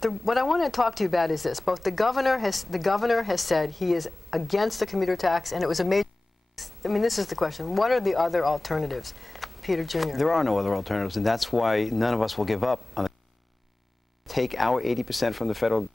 The, what I want to talk to you about is this: both the governor has the governor has said he is against the commuter tax, and it was a major. I mean, this is the question: What are the other alternatives, Peter Jr.? There are no other alternatives, and that's why none of us will give up on the take our 80% from the federal.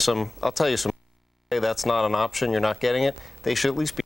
Some, I'll tell you some. Hey, that's not an option. You're not getting it. They should at least be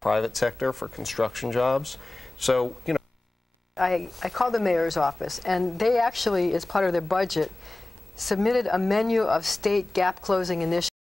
private sector for construction jobs. So you know. I, I called the mayor's office, and they actually, as part of their budget, submitted a menu of state gap closing initiatives.